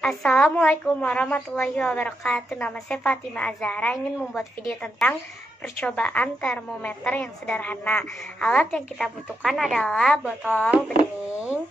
Assalamualaikum warahmatullahi wabarakatuh. Nama saya Fatima Azara ingin membuat video tentang percobaan termometer yang sederhana. Alat yang kita butuhkan adalah botol bening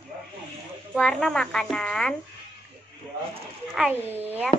Warna makanan Air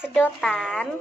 Sedotan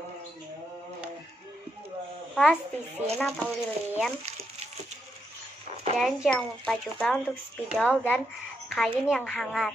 Plastisin atau lilin dan jangan lupa juga untuk spidol dan kain yang hangat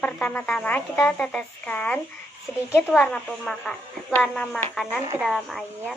Pertama-tama kita teteskan sedikit warna pemaka warna makanan ke dalam air.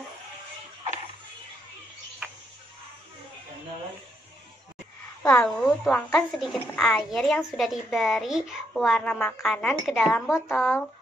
Lalu tuangkan sedikit air yang sudah diberi warna makanan ke dalam botol.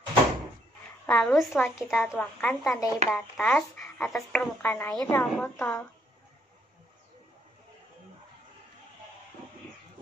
Lalu setelah kita tuangkan tandai batas atas permukaan air dalam botol.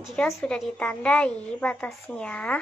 Jika sudah ditandai batasnya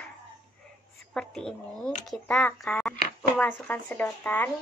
seperti ini, kita akan memasukkan sedotan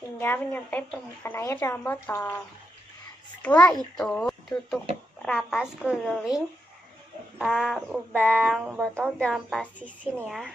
hingga menyampai permukaan air dalam botol. Setelah itu, tutup rapat sekeliling uh, lubang botol dalam plastisin ya.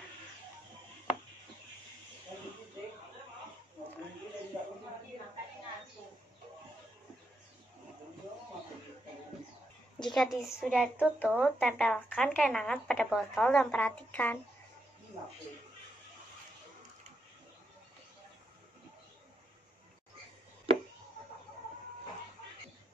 Jika sudah tutup, tempelkan kain hangat pada botol dan perhatikan.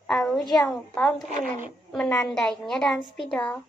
Lalu jangan lupa untuk menandainya dengan spidol.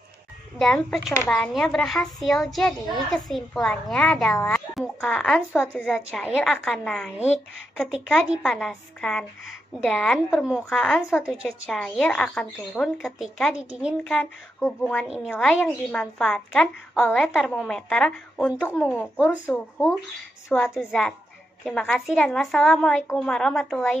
Dan percobaannya berhasil, jadi kesimpulannya adalah permukaan suatu zat cair akan naik ketika dipanaskan dan permukaan suatu zat cair akan turun ketika didinginkan. Hubungan inilah yang dimanfaatkan oleh termometer untuk mengukur suhu suatu zat. Terima kasih dan wassalamualaikum warahmatullahi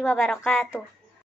wabarakatuh.